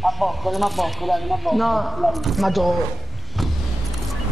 A bocco, andiamo a bocco, dai, a bocco. No, ma do.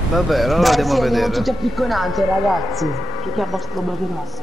Vabbè, allora Dai, andiamo sì, a vedere. tutti appicconati, ragazzi. Tutti a bocco, batterassi.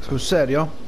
Sul serio?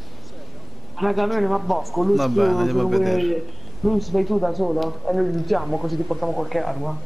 Raga, noi andiamo a bosco, lui Vabbè, tu- andiamo a vedere. Lui si vai tu da solo e noi aiutiamo così ti portiamo qualche arma.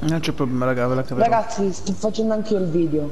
Non c'è problema, raga, ve la caverò. Ragazzi, sto facendo anche io il video.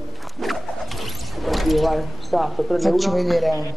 Oddio, vai, start, prende Faccio uno. vedere.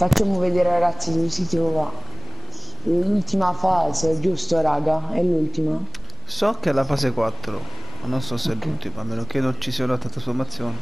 Facciamo vedere ragazzi dove si trova. L'ultima fase, giusto raga? È l'ultima. So che è la fase 4, ma non so se è l'ultima, a meno che non ci sia un'altra trasformazione.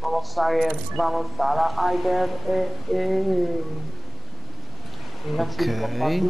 Vamos a ver, vamos a la Hyper e... e... Ok.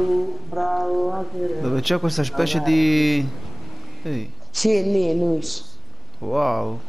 Dove c'è questa specie di... Ehi, Sì, è lì, Luis. Wow.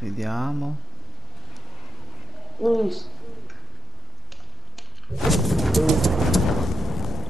Vediamo. Luis,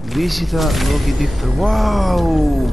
Visita luoghi differenti. Wow!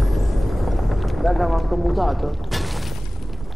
raga, ma sto mutato.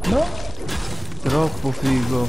No? Troppo figo.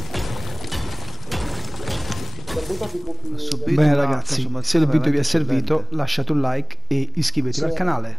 Subito Bene una ragazzi, se il video vi è servito lasciate un like e iscrivetevi Sì. al canale.